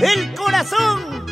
El corazón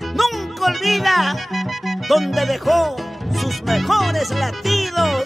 nunca olvida donde dejó sus mejores latidos.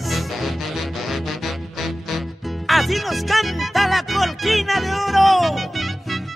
Así nos canta la colquina de oro,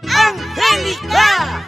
Angélica.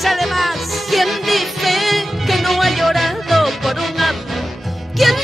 ¡Échale más! ¿Quién dice que no ha llorado por un amor? ¿Quién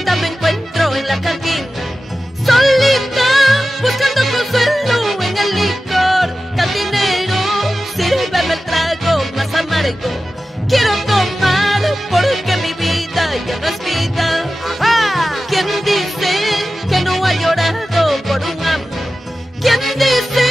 solita me encuentro en la cantina. Solita, buscando consuelo en el licor. Cantinero, sírveme el trago más amargo. Quiero tomar porque mi vida ya no es vida. ¿Quién dice que no ha llorado por un amor? ¿Quién dice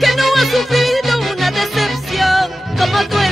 que no ha sufrido una decepción? Como duele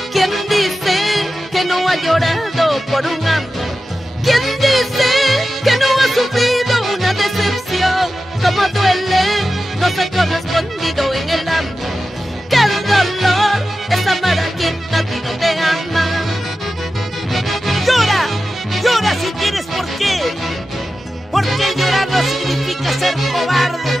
ser cobarde.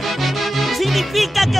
Significa que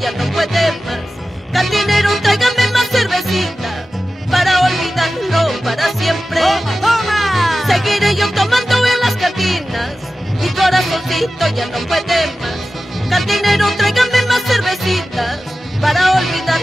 ya no puede más. Cantinero, tráigame más cervecita. Para olvidarlo para siempre. ¡Toma, toma! Seguiré yo tomando en las cantinas. Mi corazoncito ya no puede más. Cantinero, tráigame más cervecitas. Para olvidarlo